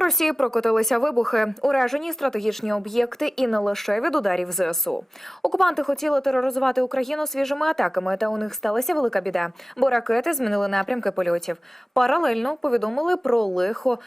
Росії прокотилися вибухи, уражені стратегічні об'єкти і не лише від ударів ЗСУ. Окупанти хотіли тероризувати Україну свіжими атаками, та у них сталася велика біда, бо ракети змінили напрямки польотів. Паралельно повідомили про лихо.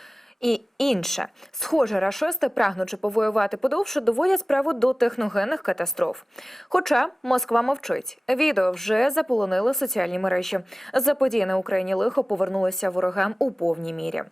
І інше, схоже, рашисти, прагнучи повоювати подовше, доводять справу до техногенних катастроф. Хоча Москва мовчить, відео вже заполонили соціальні мережі. За події на Україні лихо повернулися ворогам у повній мірі.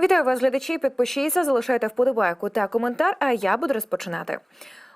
Вітаю вас, глядачі. Підпишіться, залишайте вподобайку та коментар. А я буду розпочинати.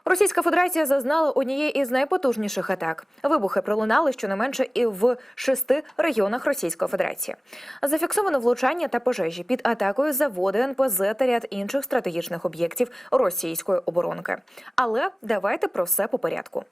Російська Федерація зазнала однієї із найпотужніших атак. Вибухи пролунали щонайменше і в шести регіонах Російської Федерації. Зафіксовано влучання та пожежі під атакою заводи НПЗ та ряд інших стратегічних об'єктів російської оборонки. Але давайте про все по порядку.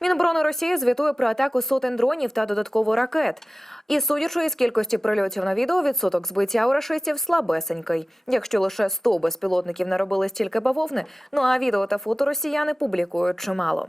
Міноборони Росії звітує про атаку сотень дронів та додатково ракет. І судячи із кількості прильотів на відео, відсоток збиття у рашистів слабесенький. Якщо лише 100 безпілотників наробили стільки бавовни, ну а відео та фото росіяни публікують чимало.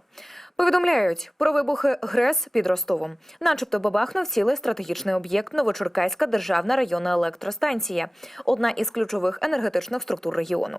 Повідомляють про вибухи ГРЕС під Ростовом. Начебто бабахнув цілий стратегічний об'єкт Новочеркаська державна районна електростанція, одна із ключових енергетичних структур регіону.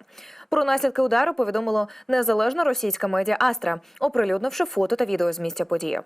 Про наслідки удару повідомило незалежна російська медіа Астра, оприлюднивши фото та відео з місця події.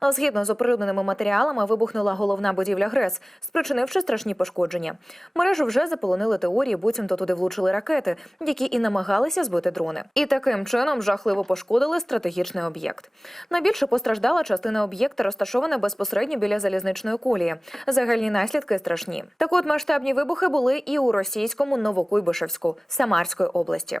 Згідно з оприлюдненими матеріалами, вибухнула головна будівля ГРЕС, спричинивши страшні пошкодження. Мережу вже заполонили теорії, буцімто туди влучили ракети, які і намагалися збити дрони. І таким чином жахливо пошкодили стратегічний об'єкт. Найбільше постраждала частина об'єкта, розташована безпосередньо біля залізничної колії. Загальні наслідки страшні. Так от масштабні вибухи були і у російському Новокуйбишевську Самарської області.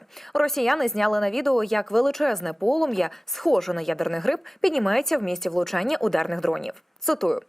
Росіяни зняли на відео, як величезне полум'я, схоже на ядерний гриб, піднімається в місті влучання ударних дронів. Цитую.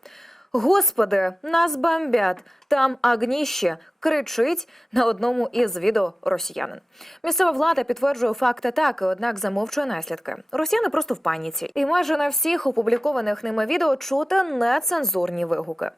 Господи, нас бомбять, там огніще, кричить на одному із відео росіянин. Місцева влада підтверджує факт атаки, однак замовчує наслідки. Росіяни просто в паніці, і майже на всіх опублікованих ними відео чути нецензурні вигуки.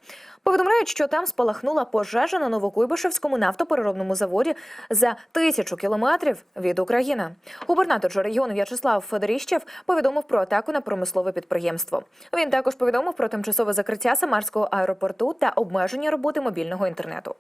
Повідомляють, що там спалахнула пожежа на Новокуйбишевському нафтопереробному заводі за тисячу кілометрів від України. Губернатор же регіону В'ячеслав Федоріщев повідомив про атаку на промислове підприємство. Він також повідомив про тимчасове закриття Самарського аеропорту та обмеження роботи мобільного інтернету.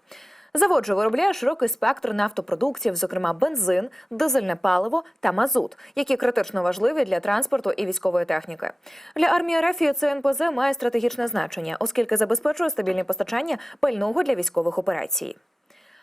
Завод же виробляє широкий спектр нафтопродуктів, зокрема бензин, дизельне паливо та мазут, які критично важливі для транспорту і військової техніки. Для армії РФ це має стратегічне значення, оскільки забезпечує стабільне постачання пального для військових операцій.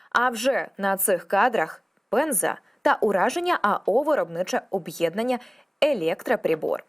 А вже на цих кадрах пенза та ураження АО виробниче об'єднання Електроприбор.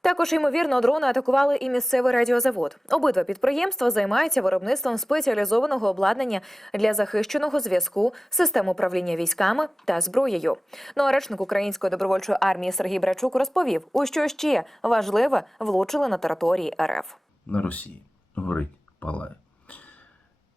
Також, ймовірно, дрони атакували і місцевий радіозавод. Обидва підприємства займаються виробництвом спеціалізованого обладнання для захищеного зв'язку, систем управління військами та зброєю. Ну а речник української добровольчої армії Сергій Брачук розповів, у що ще важливе влучили на території РФ. на Росії. Горить, палає.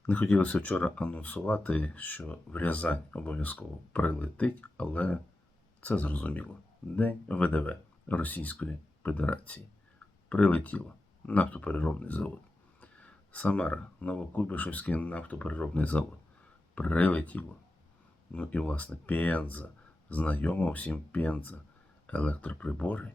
Не хотілося вчора анонсувати, що в Рязань обов'язково прилетить, але це зрозуміло. День ВДВ Російської Федерації. Прилетіло нафтопереробний завод. Самара, Новокуйбишевський нафтопереробний завод. Прилетіло. Ну і, власне, Пенза. Знайома всім Пенза. Електроприбори.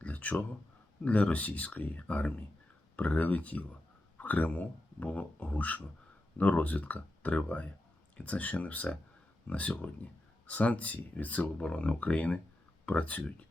Для чого? Для російської армії. Прилетіло. В Криму було гучно. До розвідка триває. І це ще не все на сьогодні. Санкції від Сил оборони України працюють.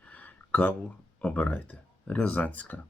Каву обирайте. Рязанська,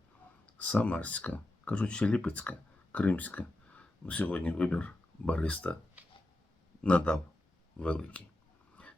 Самарська, кажуть, ще Кримська. Ну, сьогодні вибір бариста надав великий.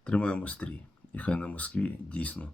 Тримаємо стрій. І хай на Москві дійсно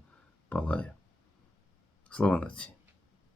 палає. Слава нації!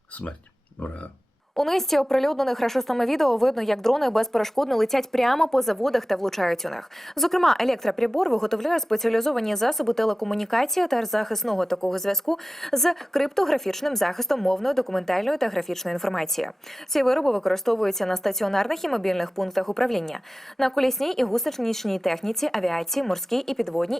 Смерть ворога! У низці оприлюднених рашистами відео видно, як дрони безперешкодно летять прямо по заводах та влучають у них. Зокрема, електроприбор виготовляє спеціалізовані засоби телекомунікації та захисного такого зв'язку з криптографічним захистом мовної, документальної та графічної інформації. Ці вироби використовуються на стаціонарних і мобільних пунктах управління, на колісній і гусеничній техніці, авіації, морській і підводній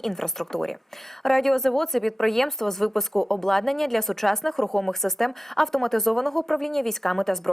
інфраструктурі. Радіозавод це підприємство з випуску обладнання для сучасних рухомих систем автоматизованого управління військами та зброєю.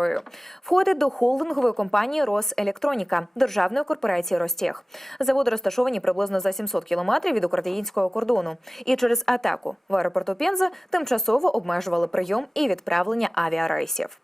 Входить до холдингової компанії Роселектроніка державної корпорації Ростех. Заводи розташовані приблизно за 700 кілометрів від українського кордону. І через атаку в аеропорту Пенза тимчасово обмежували прийом і відправлення авіарейсів.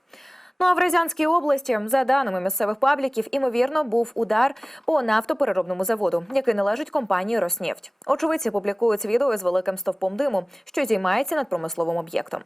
Ну а в Рязанській області, за даними місцевих пабліків, імовірно, був удар по нафтопереробному заводу, який належить компанії Роснефть. Очевидці публікують відео з великим стовпом диму, що зіймається над промисловим об'єктом.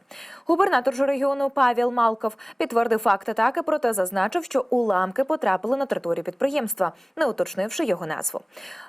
Губернатор ж регіону Павел Малков підтвердив факт атаки, проте зазначив, що уламки потрапили на територію підприємства, не уточнивши його назву.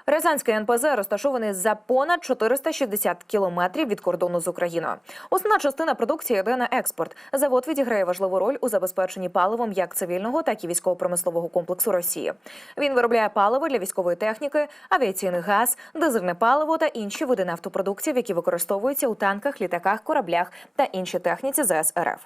Рязанський НПЗ розташований за понад 460 кілометрів від кордону з Україною. Основна частина продукції йде на експорт. Завод відіграє важливу роль у забезпеченні паливом як цивільного, так і військово-промислового комплексу Росії. Він виробляє паливо для військової техніки, авіаційний газ, дизельне паливо та інші види нафтопродуктів, які використовуються у танках, літаках, кораблях та іншій техніці ЗС РФ.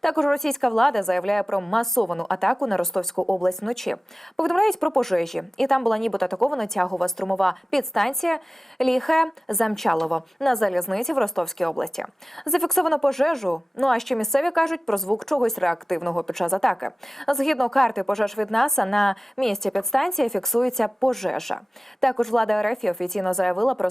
Також російська влада заявляє про масовану атаку на Ростовську область вночі. Повідомляють про пожежі, і там була нібито атакована тягова струмова підстанція Ліхе Замчалово на залізниці в Ростовській області. Зафіксовано пожежу. Ну а ще місцеві кажуть про звук чогось реактивного під час атаки. Згідно карти пожеж від НАСА, на місці підстанції фіксується пожежа. Також влада РФ офіційно заявила про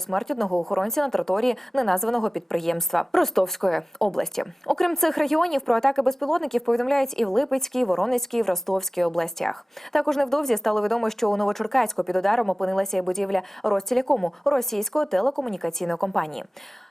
смерть одного охоронця на території неназваного підприємства Ростовської області. Окрім цих регіонів, про атаки безпілотників повідомляють і в Липецькій, Воронезькій, і в Ростовській областях. Також невдовзі стало відомо, що у Новочеркаську під ударом опинилася і будівля Ростелекому російської телекомунікаційної компанії.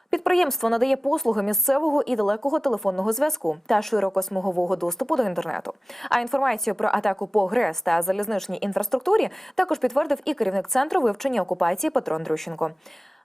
Підприємство надає послуги місцевого і далекого телефонного зв'язку та широкосмугового доступу до інтернету. А інформацію про атаку по ГРЕС та залізничній інфраструктурі також підтвердив і керівник центру вивчення окупації Петро Андрющенко.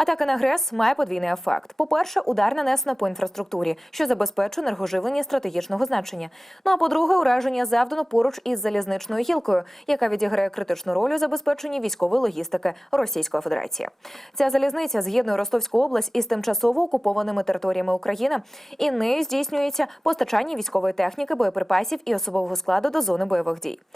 Атака на ГРЕС має подвійний ефект. По-перше, удар нанесено по інфраструктурі, що забезпечує енергоживлення стратегічного значення. Ну а по-друге, ураження завдано поруч із залізничною гілкою, яка відіграє критичну роль у забезпеченні військової логістики Російської Федерації. Ця залізниця з'єднує Ростовську область із тимчасово окупованими територіями України, і нею здійснюється постачання військової техніки, боєприпасів і особового складу до зони бойових дій.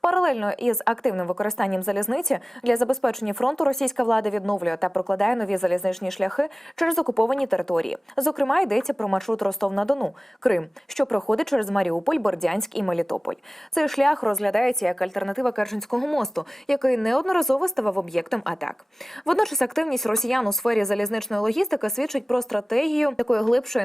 Паралельно із активним використанням залізниці для забезпечення фронту російська влада відновлює та прокладає нові залізничні шляхи через окуповані території. Зокрема, йдеться про маршрут Ростов-на-Дону, Крим, що проходить через Маріуполь, Бордянськ і Мелітополь. Цей шлях розглядається як альтернатива Керченського мосту, який неодноразово ставав об'єктом атак. Водночас активність росіян у сфері залізничної логістики свідчить про стратегію такої глибшої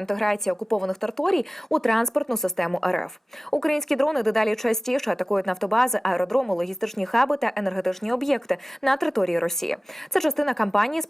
інтеграції окупованих територій у транспортну систему РФ. Українські дрони дедалі частіше атакують нафтобази, аеродроми, логістичні хаби та енергетичні об'єкти на території Росії. Це частина кампанії з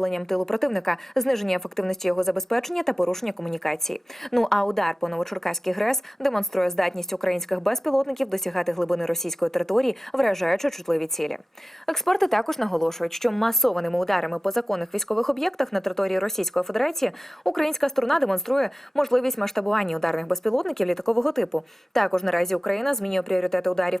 послабленням тилу противника, зниження ефективності його забезпечення та порушення комунікації. Ну а удар по Новочеркаській ГРЕС демонструє здатність українських безпілотників досягати глибини російської території, вражаючи чутливі цілі. Експерти також наголошують, що масованими ударами по законних військових об'єктах на території Російської Федерації українська сторона демонструє можливість масштабування ударних безпілотників літакового типу. Також наразі Україна змінює пріоритети ударів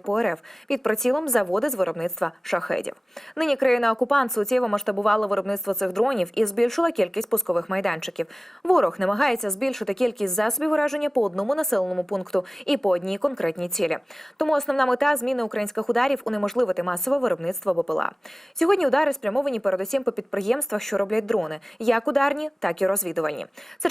по РФ під прицілом заводи з виробництва шахедів. Нині країна окупант суттєво масштабувала виробництво цих дронів і збільшила кількість пускових майданчиків. Ворог намагається збільшити кількість засобів ураження по одному населеному пункту і по одній конкретній цілі. Тому основна мета зміни українських ударів унеможливити масове виробництво БПЛА. Сьогодні удари спрямовані передусім по підприємствах, що роблять дрони, як ударні, так і розвідувальні. Це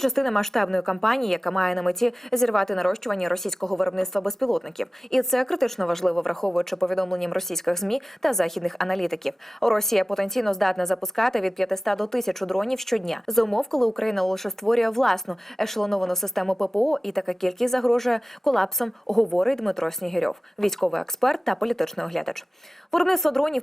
частина масштабної кампанії, яка має на меті зірвати нарощування російського виробництва безпілотників. І це критично важливо, враховуючи повідомленням російських змі та західних аналітиків. Росія потенційно здатна запускати від 500 до 1000 дронів щодня за умов, коли Україна лише створює власну ешелоновану систему ППО, і така кількість загрожує колапсом, говорить Дмитро Снігирьов, військовий експерт та політичний оглядач. Виробництво дронів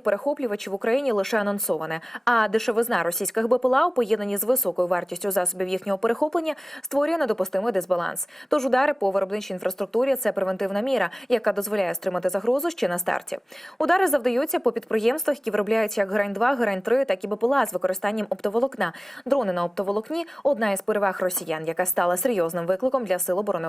перехоплювачів в Україні лише анонсоване. А дешевизна російських БПЛА у поєднанні з високою вартістю засобів їхнього перехоплення створює недопустимий дисбаланс. Тож удари по виробничій інфраструктурі це превентивна міра, яка дозволяє стримати загрозу ще на старті. Удари завдаються по підприємствах, які виробляють як грань 2 грань 3 так і БПЛА з використанням оптоволокна. Дрони на оптоволокні одна із переваг росіян, яка стала серйозним викликом для сил оборони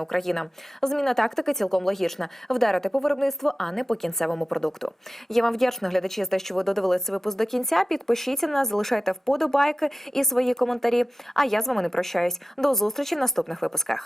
України. Зміна тактики цілком логічна: вдарити по виробництву, а не по кінцевому продукту. Я вам вдячна, глядачі, за те, що ви додивилися цей випуск до кінця. Підпишіться на нас, залишайте вподобайки і свої коментарі. А я з вами не прощаюсь. До зустрічі в наступних випусках.